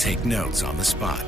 Take notes on the spot.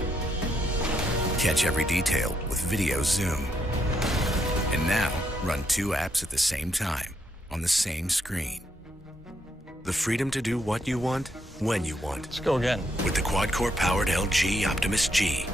Catch every detail with video zoom. And now, run two apps at the same time on the same screen. The freedom to do what you want, when you want. Let's go again. With the quad core powered LG Optimus G.